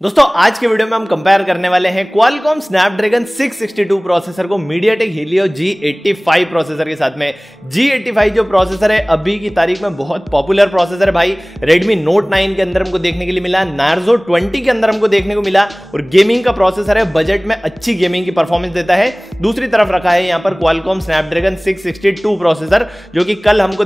दोस्तों, आज के वीडियो में हम कंपेयर करने वाले हैं क्वालकॉम स्नैपड्रैगन 662 प्रोसेसर को मीडियाटेक हीलियो G85 प्रोसेसर के साथ में। G85 जो प्रोसेसर है, अभी की तारीख में बहुत पॉपुलर प्रोसेसर है भाई। Redmi Note 9 के अंदर हमको देखने के लिए मिला Narzo 20 के अंदर हमको देखने को मिला, और गेमिंग का प्रोसेसर है बजट में अच्छी गेमिंग की परफॉर्मेंस देता है। दूसरी तरफ़ रखा है यहाँ पर क्वालकॉम स्नैपड्रैगन सिक्स प्रोसेसर जो कि कल हमको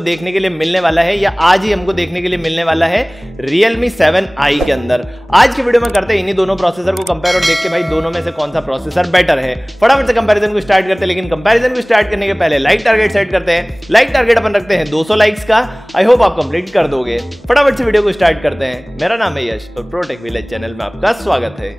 देखने के लिए मिलने वाला है, या आज ही हमको देखने के लिए मिलने वाला है Realme 7i के अंदर। आज के वीडियो में करते हैं इन्हीं दोनों प्रोसेसर को कंपेयर और देख के भाई दोनों में से कौन सा प्रोसेसर बेटर है। फटाफट से कंपैरिजन को स्टार्ट करते हैं, लेकिन कंपैरिजन को स्टार्ट करने के पहले लाइक टारगेट सेट करते हैं। लाइक टारगेट अपन रखते हैं 200 लाइक्स का। आई होप आप कंप्लीट कर दोगे। फटाफट से वीडियो को स्टार्ट करते हैं। मेरा नाम है यश और प्रोटेक विलेज चैनल में आपका स्वागत है।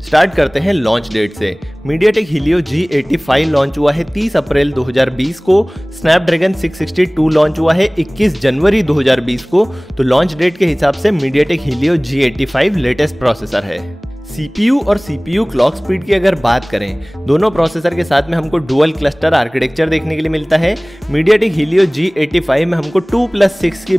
स्टार्ट करते हैं लॉन्च डेट से। मीडियाटेक हीलियो G85 लॉन्च हुआ है 30 अप्रैल 2020 को। स्नैपड्रैगन 662 लॉन्च हुआ है 21 जनवरी 2020 को। तो लॉन्च डेट के हिसाब से MediaTek Helio G85 latest processor है। सीपीयू और सीपीयू क्लॉक स्पीड की अगर बात करें, दोनों प्रोसेसर के साथ में हमको डुअल क्लस्टर आर्किटेक्चर देखने के लिए मिलता है। मीडियाटेक हीलियो G85 में हमको 2 प्लस सिक्स की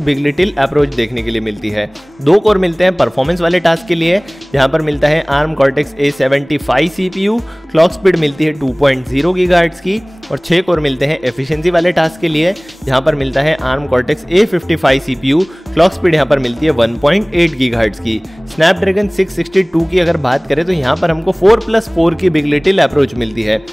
बिग लिटिल अप्रोच देखने के लिए मिलती है। दो कोर मिलते हैं परफॉर्मेंस वाले टास्क के लिए, जहाँ पर मिलता है ARM Cortex A seventy CPU clock speed मिलती है टू पॉइंट ज़ीरो की, और छः कोर मिलते हैं एफिशिएंसी वाले टास्क के लिए, जहाँ पर मिलता है ARM Cortex A fifty CPU clock speed यहाँ पर मिलती है वन पॉइंट की। स्नैपड्रैगन 662 की अगर बात करें तो यहाँ पर हमको फोर प्लस फोर की बिग लिटिल अप्रोच मिलती है।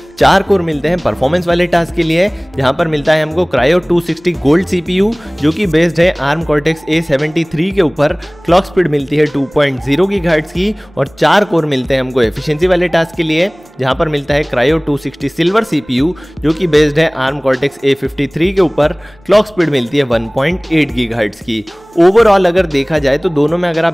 चार कोर मिलते हैं परफॉर्मेंस वाले टास्क के लिए। जहाँ पर मिलता है हमको क्रायो 260 गोल्ड सीपीयू जो कि बेस्ड है आर्म कॉर्टेक्स ए के ऊपर। क्लॉक स्पीड मिलती है 2.0 की घाट्स की और चार कोर मिलते हैं हमको एफिशिएंसी वाले टास्क के लिए। जहाँ पर मिलता है क्रायो 260 सिल्वर सीपीयू जो कि बेस्ड है आर्म कॉर्टेक्स A53 के ऊपर। क्लॉक स्पीड मिलती है 1.8 पॉइंट की। ओवरऑल अगर देखा जाए तो दोनों में अगर आप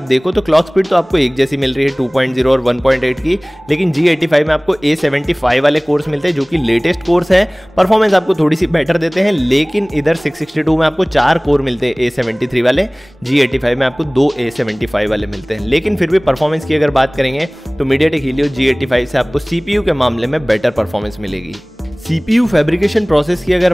देखो तो क्लॉक स्पीड तो आपको एक जैसी मिल रही है 2.0 और 1.8 की। लेकिन G85 में आपको A75 वाले कोर्स मिलते हैं, जो कि लेटेस्ट कोर्स है। परफॉर्मेंस आपको थोड़ी सी बेटर देते हैं, लेकिन इधर 662 में आपको चार कोर मिलते हैं A73 वाले। G85 में आपको दो A75 वाले मिलते हैं। लेकिन फिर भी परफॉर्मेंस की अगर बात करेंगे तो मीडिया टेक हीलियो G85 से आपको सीपीयू के मामले में बेटर परफॉर्मेंस मिलेगी। सीपीयू फैब्रिकेशन प्रोसेस की अगर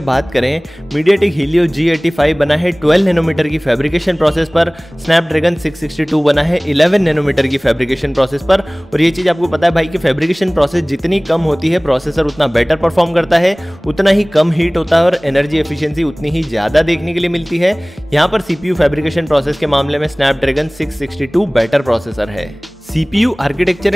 बात करें मीडियाटेक हीलियो G85 बना है 12 नैनोमीटर की फैब्रिकेशन प्रोसेस पर स्नैपड्रैगन 662 बना है 11 नैनोमीटर की फैब्रिकेशन प्रोसेस पर। और ये चीज़ आपको पता है भाई कि फैब्रिकेशन प्रोसेस जितनी कम होती है, प्रोसेसर उतना बेटर परफॉर्म करता है, उतना ही कम हीट होता है और एनर्जी एफिशिएंसी उतनी ही ज़्यादा देखने के लिए मिलती है। यहाँ पर सीपीयू फैब्रिकेशन प्रोसेस के मामले में स्नैपड्रैगन 662 बेटर प्रोसेसर है। सीपीयू आर्किटेक्चर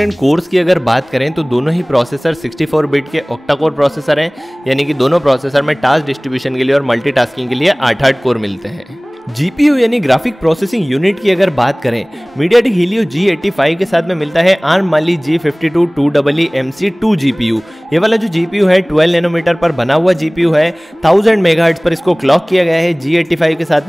एंड कोर्स की अगर बात करें तो दोनों ही प्रोसेसर 64 बिट के ऑक्टा कोर प्रोसेसर हैं, यानी कि दोनों प्रोसेसर में टास्क डिस्ट्रीब्यूशन के लिए और मल्टीटास्किंग के लिए आठ आठ कोर मिलते हैं। जीपीयू यानी ग्राफिक प्रोसेसिंग यूनिट की अगर बात करें मीडियाटेक हीलियो G85 के साथ में मिलता है ARM Mali G52 2 M C two GPU ये वाला जो जीपीयू है 12 नैनोमीटर पर बना हुआ जीपीयू है 1000 मेगाहर्ट्ज पर इसको क्लॉक किया गया है। G85 के साथ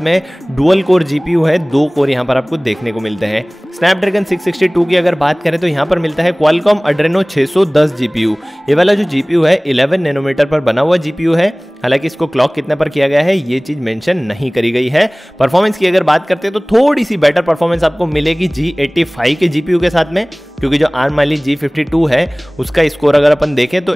में डुअल कोर जीपीयू है, दो कोर यहाँ पर आपको देखने को मिलते हैं। स्नैपड्रैगन 662 की अगर बात करें तो यहाँ पर मिलता है क्वालकॉम अड्रेनो 610 जीपीयू ये वाला जो जीपीयू है 11 नैनोमीटर पर बना हुआ जीपीयू है। हालाँकि इसको क्लॉक कितने पर किया गया है, ये चीज़ मेंशन नहीं करी गई है। परफॉर्मेंस की अगर बात करते हैं तो थोड़ी सी बेटर परफॉर्मेंस आपको मिलेगी जी एट्टी के जीपीयू के साथ में, क्योंकि जो आर्म वाली जी फिफ्टी टू है, उसका स्कोर अगर अपन देखें तो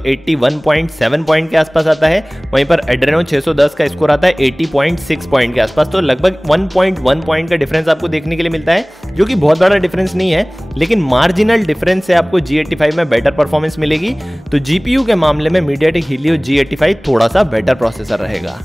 81.7 पॉइंट के आसपास आता है। वहीं पर एड्रेनो 610 का स्कोर आता है 80.6 पॉइंट के आसपास। तो लगभग 1.1 पॉइंट का डिफरेंस आपको देखने के लिए मिलता है, जो कि बहुत बड़ा डिफरेंस नहीं है, लेकिन मार्जिनल डिफरेंस से आपको जी में बेटर परफॉर्मेंस मिलेगी। तो जीपीयू के मामले में मीडियाटेक हीलियो जी थोड़ा सा बेटर प्रोसेसर रहेगा।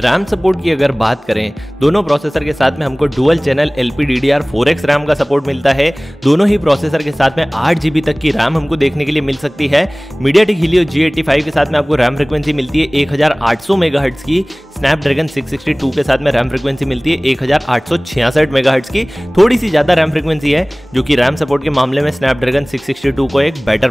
रैम सपोर्ट की अगर बात करें, दोनों प्रोसेसर के साथ में हमको dual channel L P D D R four X RAM का सपोर्ट मिलता है। दोनों ही प्रोसेसर के साथ में आठ जी बी तक की रैम हमको देखने के लिए मिल सकती है। MediaTek Helio G eighty five के साथ में आपको रैम फ्रिक्वेंसी मिलती है एक हज़ार आठ सौ मेगा की स्नैपड्रैगन 662 के साथ में रैम फ्रिक्वेंसी मिलती है एक हज़ार आठ सौ छियासठ मेगाहर्ट्ज की। थोड़ी सी ज़्यादा रैम फ्रिक्वेंसी है, जो कि रैम सपोर्ट के मामले में स्नैपड्रैगन 662 को एक बेटर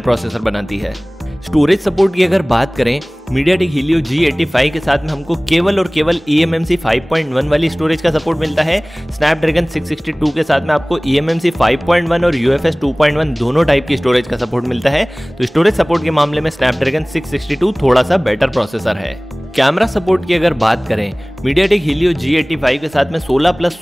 प्रोसेसर बनाती है। स्टोरेज सपोर्ट की अगर बात करें मीडियाटेक हीलियो G85 के साथ में हमको केवल और केवल e M M C five point one वाली स्टोरेज का सपोर्ट मिलता है। स्नैपड्रैगन 662 के साथ में आपको eMMC 5.1 और U F S two point one दोनों टाइप की स्टोरेज का सपोर्ट मिलता है। तो स्टोरेज सपोर्ट के मामले में स्नैपड्रैगन 662 थोड़ा सा बेटर प्रोसेसर है। कैमरा सपोर्ट की अगर बात करें मीडियाटेक हीलियो G85 के साथ में 16 प्लस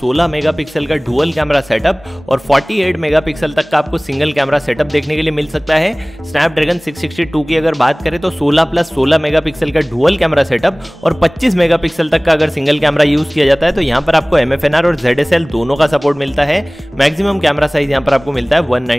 16 मेगापिक्सल का डुअल कैमरा सेटअप और 48 मेगापिक्सल तक का आपको सिंगल कैमरा सेटअप देखने के लिए मिल सकता है। स्नैपड्रैगन 662 की अगर बात करें तो 16 प्लस 16 मेगापिक्सल का डुअल कैमरा सेटअप और 25 मेगापिक्सल तक का अगर सिंगल कैमरा यूज़ किया जाता है तो यहाँ पर आपको एम और जेडएसएल दोनों का सपोर्ट मिलता है। मैक्सिमम कैमरा साइज़ यहाँ पर आपको मिलता है वन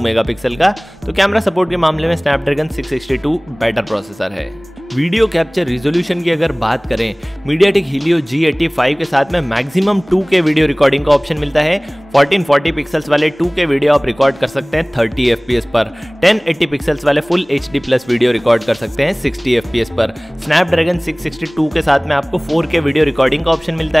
मेगापिक्सल का। तो कैमरा सपोर्ट के मामले में स्नैपड्रैगन सिक्स बेटर प्रोसेसर है। वीडियो कैप्चर रिजोल्यूशन की अगर बात करें, मीडियाटेक हीलियो G85 के साथ में मैक्सिमम 2K वीडियो रिकॉर्डिंग का ऑप्शन मिलता है। 1440 पिक्सल्स वाले 2K वीडियो आप रिकॉर्ड कर सकते हैं 30 FPS पर। 1080 पिक्सल्स वाले full HD plus video record कर सकते हैं 60 FPS पर। स्नैपड्रैगन 662 के साथ में आपको 4K वीडियो रिकॉर्डिंग का ऑप्शन मिलता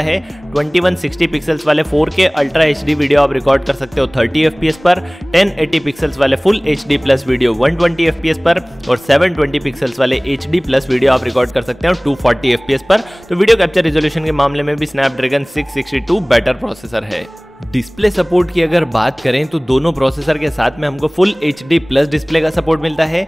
है। 2160 पिक्सल्स वाले 4K अल्ट्रा एचडी वीडियो आप रिकॉर्ड कर सकते हो 30 FPS पर। 1080 पिक्सल्स वाले full HD plus video 120 FPS पर और 720 पिक्सल्स वाले HD प्लस वीडियो आप रिकॉर्ड कर सकते हैं और 240 FPS पर। तो वीडियो कैप्चर रेजोल्यूशन के मामले में भी स्नैपड्रैगन 662 बेटर प्रोसेसर है। डिस्प्ले सपोर्ट की अगर बात करें तो दोनों प्रोसेसर के साथ में हमको फुल एचडी प्लस डिस्प्ले का सपोर्ट मिलता है।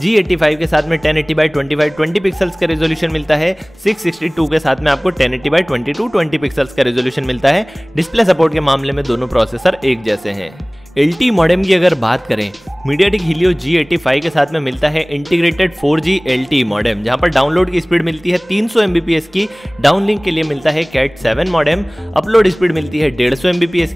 G85 के साथ में 1080 eighty by twenty five twenty pixels का रेजोल्यूशन मिलता है। 662 के साथ में आपको 1080 eighty by twenty two twenty pixels का रेजोल्यूशन मिलता है। डिस्प्ले सपोर्ट के मामले में दोनों प्रोसेसर एक जैसे हैं। एल टी मॉडेम की अगर बात करें मीडियाटेक हिलियो G85 के साथ में मिलता है इंटीग्रेटेड 4G LTE मॉडेम जहाँ पर डाउनलोड की स्पीड मिलती है 300 Mbps की डाउनलिंक के लिए मिलता है कैट 7 मॉडेम अपलोड स्पीड मिलती है 150 Mbps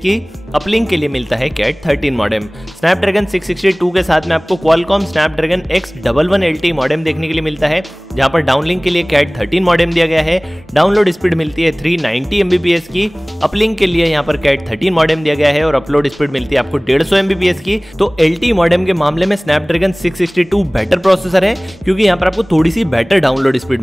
की अपलिंक के लिए मिलता है कैट 13 मॉडेम स्नैपड्रैगन 662 के साथ में आपको Qualcomm Snapdragon X double one L modem देखने के लिए मिलता है, जहाँ पर डाउनलिंक के लिए कैट 13 मॉडेम दिया गया है। डाउनलोड स्पीड मिलती है 390 Mbps की। अपलिंक के लिए यहाँ पर कैट 13 मॉडेम दिया गया है और अपलोड स्पीड मिलती है आपको 150 Mbps की। तो एल मॉडेम के मामले में स्नैपड्रैगन 662 बेटर प्रोसेसर है, क्योंकि यहाँ पर आपको थोड़ी सी बेटर डाउनलोड स्पीड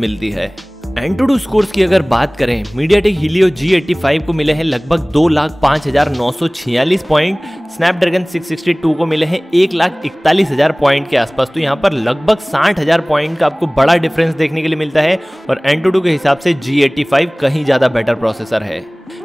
मिलती है। एंटूडू स्कोर्स की अगर बात करें मीडिया टिको एट्टी फाइव को मिले हैं लगभग दो लाख पाँच हज़ार नौ सौ छियालीस पॉइंट स्नैपड्रैगन 662 को मिले हैं एक लाख इकतालीस हज़ार पॉइंट के आसपास। तो यहाँ पर लगभग साठ हज़ार पॉइंट का आपको बड़ा डिफरेंस देखने के लिए मिलता है और एंटोडू के हिसाब से G85 कहीं ज़्यादा बेटर प्रोसेसर है।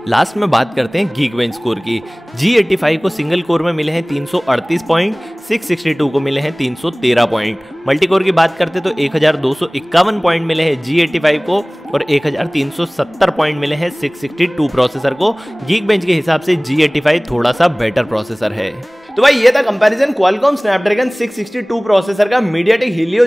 लास्ट में बात करते हैं गीक बेंच स्कोर की G85 को सिंगल कोर में मिले हैं 338 पॉइंट 662 को मिले हैं 313 पॉइंट मल्टी कोर की बात करते तो एक हज़ार दो सौ इक्यावन पॉइंट मिले हैं G85 को और 1370 पॉइंट मिले हैं 662 प्रोसेसर को। गीक बेंच के हिसाब से G85 थोड़ा सा बेटर प्रोसेसर है। तो भाई, ये था कंपैरिजन क्वालकॉम स्नैपड्रैगन 662 प्रोसेसर का मीडियाटेक हीलियो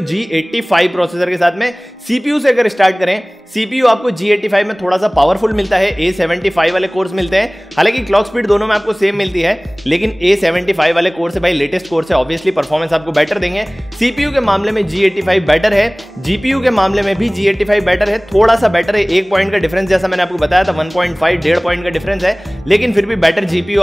G85 प्रोसेसर के साथ में। सीपीयू से अगर स्टार्ट करें सीपीयू आपको G85 में थोड़ा सा पावरफुल मिलता है A75 वाले कोर्स मिलते हैं। हालाँकि क्लॉक स्पीड दोनों में आपको सेम मिलती है, लेकिन A75 वाले कोर्स है भाई लेटेस्ट कोर्स है ऑब्वियसली परफॉर्मेंस आपको बेटर देंगे। सीपीयू के मामले में G85 बेटर है जीपीयू के मामले में भी G85 बेटर है, थोड़ा सा बेटर है, एक पॉइंट का डिफरेंस जैसा मैंने आपको बताया था वन पॉइंट डेढ़ पॉइंट का डिफरेंस है, लेकिन फिर भी बेटर जीपीयू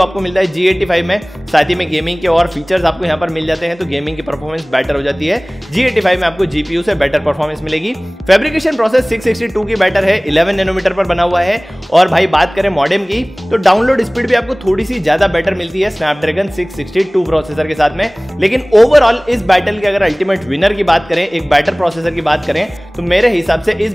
आपको मिलता है G85 में। साथ ही में गेमिंग के और फीचर्स आपको यहाँ पर मिल जाते हैं तो गेमिंग की परफॉर्मेंस बेटर हो जाती है। G85 में आपको जीपीयू से बेटर परफॉर्मेंस मिलेगी। फैब्रिकेशन प्रोसेस 662 की बेटर है 11 नैनोमीटर पर बना हुआ है। और भाई, बात करें मॉडेम की तो डाउनलोड स्पीड भी आपको थोड़ी सी ज़्यादा बेटर मिलती है स्नैपड्रैगन 662 प्रोसेसर के साथ में। लेकिन ओवरऑल इस बैटल के अगर अल्टीमेट विनर की बात करें, एक बैटर प्रोसेसर की बात करें तो मेरे हिसाब से इस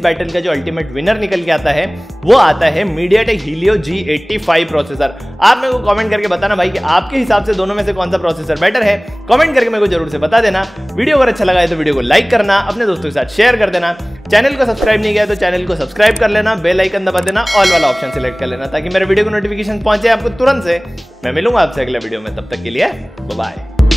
बैटल का जो अल्टीमेट विनर निकल के आता है, वो आता है मीडियाटेक हीलियो G85 प्रोसेसर आप मेरे को कमेंट करके बताना भाई कि आपके हिसाब से दोनों में कौन सा प्रोसेसर बेटर है कमेंट करके मेरे को ज़रूर से बता देना। वीडियो अगर अच्छा लगा है तो वीडियो को लाइक करना, अपने दोस्तों के साथ शेयर कर देना। चैनल को सब्सक्राइब नहीं किया तो चैनल को सब्सक्राइब कर लेना बेल आइकन दबा देना ऑल वाला ऑप्शन सिलेक्ट कर लेना, ताकि मेरे वीडियो को नोटिफिकेशन पहुँचे आपको तुरंत से। मैं मिलूँगा आपसे अगले वीडियो में, तब तक के लिए बाय